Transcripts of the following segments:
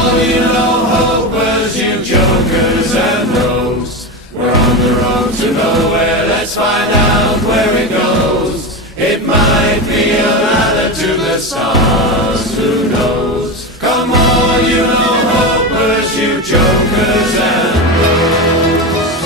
all you low hopers, you jokers and rogues. We're on the road to nowhere, let's find out where it goes. It might be a ladder to the stars, who knows? Come on, you low hopers, you jokers and rogues.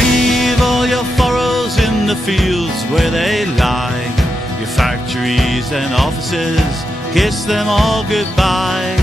Leave all your furrows in the fields where they lie. Your factories and offices, kiss them all goodbye.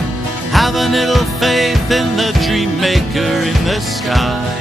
Have a little faith in the dream maker in the sky.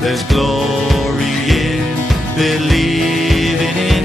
There's glory in believing in,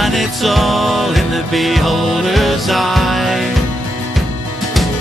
and it's all in the beholder's eye.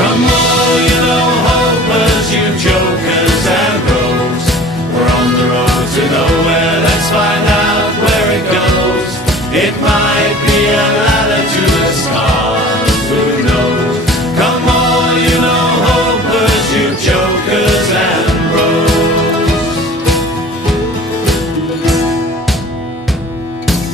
Come on, you know hopers, you jokers and rogues. We're on the road to nowhere, let's find out where it goes. It might be a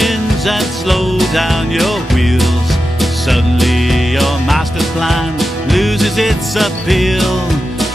engines and slow down your wheels. Suddenly your master plan loses its appeal.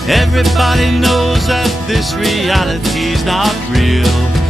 Everybody knows that this reality's not real.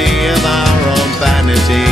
of our own vanity.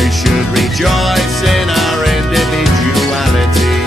We should rejoice in our individuality.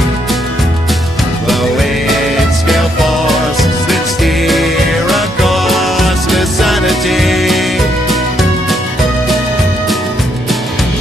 Though it still forces that steer a course sanity.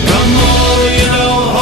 From all you know,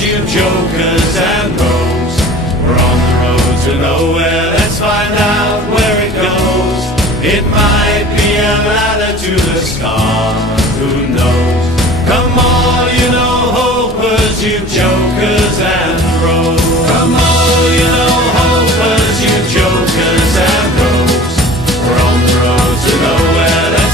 you jokers and rogues, we're on the road to nowhere. Let's find out where it goes. It might scars. Who knows? Come on, you know, hopers, you jokers and rogues.